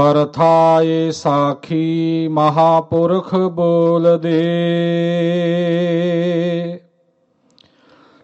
ਪਰਥਾਏ ਸਾਖੀ ਮਹਾਪੁਰਖ ਬੋਲਦੇ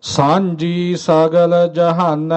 ਸਾਂਝੀ ਸਗਲ ਜਹਾਨੈ।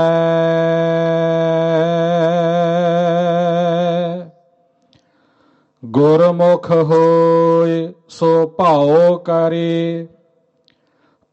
ਗੁਰਮੁਖ ਹੋਏ ਸੋ ਭਾਉ ਕਰੇ।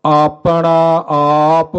ਆਪਣਾ ਆਪ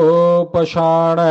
ਪਛਾਣੈ।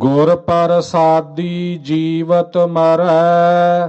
ਗੁਰ ਪ੍ਰਸਾਦੀ ਜੀਵਤ ਮਰੈ,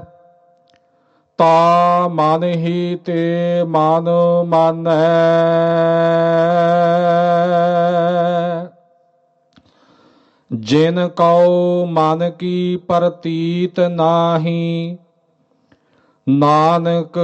ਤਾ ਮਨ ਹੀ ਤੇ ਮਨ ਮਾਨੈ। ਜਿਨ ਕਉ ਮਨ ਕੀ ਪ੍ਰਤੀਤ ਨਾਹੀ, ਨਾਨਕ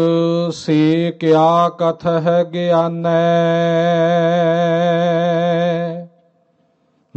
ਸੇ ਕਿਆ ਕਥ ਹੈ ਗਿਆਨੈ।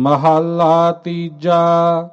ਮਹੱਲਾ ਤੀਜਾ।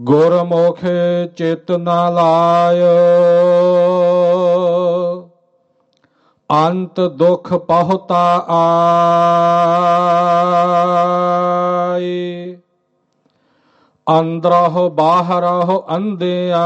ਗੁਰਮੁਖ ਚਿਤ ਨਾ ਲਾਇਓ। ਅੰਤ ਦੁਖ ਪਹੁਤਾ ਆਏ। ਅੰਦਰਹੁ ਬਾਹਰਹੁ ਅੰਧਿਆ।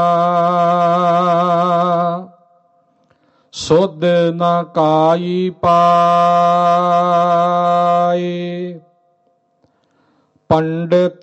ਸੁਧ ਨਾ ਕਾਈ ਪਾਏ। ਪੰਡਿਤ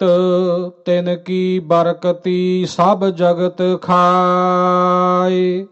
ਤਿਨ ਕੀ ਬਰਕਤੀ ਸਭ ਜਗਤ ਖਾਏ,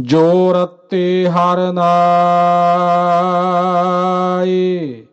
ਜੋ ਰਤੇ ਹਰ ਨਾਏ।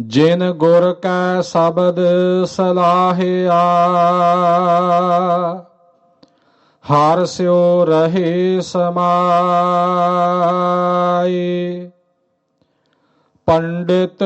ਜਿਨ ਗੁਰ ਕੈ ਸ਼ਬਦ ਸਲਾਹਿਆ ਹਰ ਸਿਓ ਰਹੇ ਸਮਾਏ। ਪੰਡਿਤ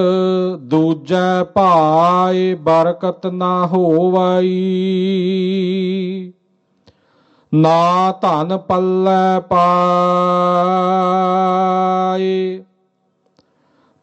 ਦੂਜੈ ਭਾਏ ਬਰਕਤ ਨਾ ਹੋਵਈ। ਨਾ ਧਨ ਪੱਲੇ ਪਾਏ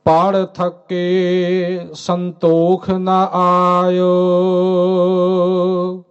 ਪੜ ਥਕੇ ਸੰਤੋਖ ਨਾ ਆਇਓ।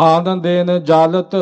ਆਨੰਦ ਦਿਨ ਜਲਤ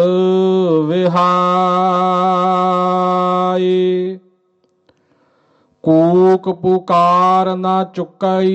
ਵਿਹਾਈ ਕੂਕ ਪੁਕਾਰ ਨਾ ਚੁਕਈ।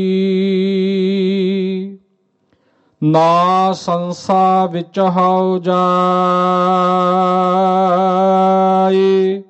ਨਾ ਸੰਸਾ ਵਿੱਚ ਹਉ ਜਾਏ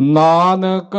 ਨਾਨਕ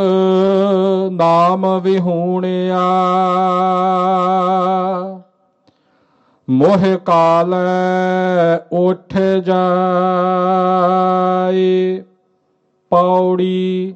ਨਾਮ ਵਿਹੂਣਿਆ। ਮੋਹ ਕਾਲ ਉਠ ਜਾਏ ਪੌੜੀ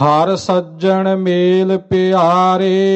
ਹਰ ਸੱਜਣ ਮੇਲ ਪਿਆਰੇ।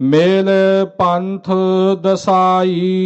ਮੇਲ ਪੰਥ ਦਸਾਈ।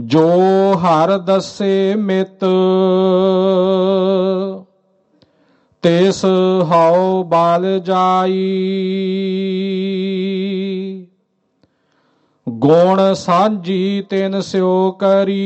ਜੋ ਹਰ ਦਸੇ ਮਿਤ, ਤੇਸ ਹਉ ਬਲ ਜਾਈ। ਗੁਣ ਸਾਂਝੀ ਤਿਨ ਸਿਓ ਕਰੀ।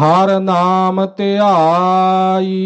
ਹਰ ਨਾਮ ਧਿਆਈ।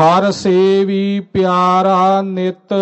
ਹਰ ਸੇਵੀ ਪਿਆਰਾ ਨਿਤ।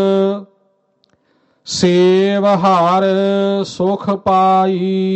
ਸੇਵ ਹਰ ਸੁਖ ਪਾਈ।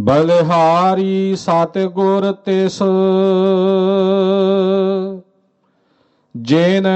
ਬਲਿਹਾਰੀ ਸਤਿਗੁਰ ਤਿਸ। ਜੇਨ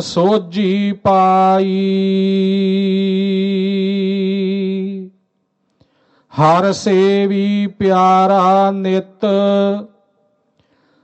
ਸੋਜੀ ਪਾਈ ਹਰ ਸੇਵੀ ਪਿਆਰਾ ਨਿਤ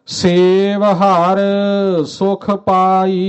ਸੇਵ ਹਰ ਸੁਖ ਪਾਈ।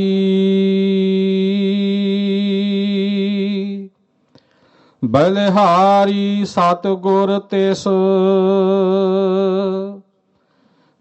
ਬਲਿਹਾਰੀ ਸਤਗੁਰ ਤਿਸ।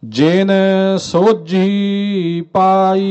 ਜਿਨ ਸੋਝੀ ਪਾਈ।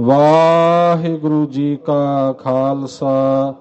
ਵਾਹਿਗੁਰੂ ਜੀ ਕਾ ਖਾਲਸਾ,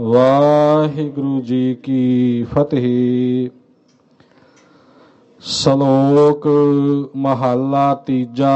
ਵਾਹਿਗੁਰੂ ਜੀ ਕੀ ਫਤਿਹ। ਸ਼ਲੋਕ ਮਹੱਲਾ ਤੀਜਾ।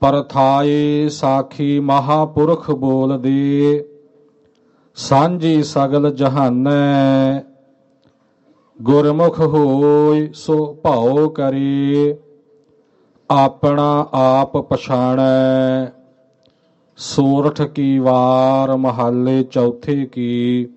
ਪਰਥਾਏ ਸਾਖੀ ਮਹਾਪੁਰਖ ਬੋਲਦੇ, ਸਾਂਝੀ ਸਗਲ ਜਹਾਨੈ, ਗੁਰਮੁਖ ਹੋਇ ਸੋ ਭਾਉ ਕਰੇ, ਆਪਣਾ ਆਪ ਪਛਾਣੈ। ਸੂਰਠ ਕੀ ਵਾਰ ਮਹੱਲੇ ਚੌਥੇ ਕੀ,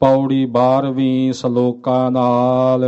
ਪੌੜੀ 12ਵੀਂ ਸ਼ਲੋਕਾਂ ਨਾਲ।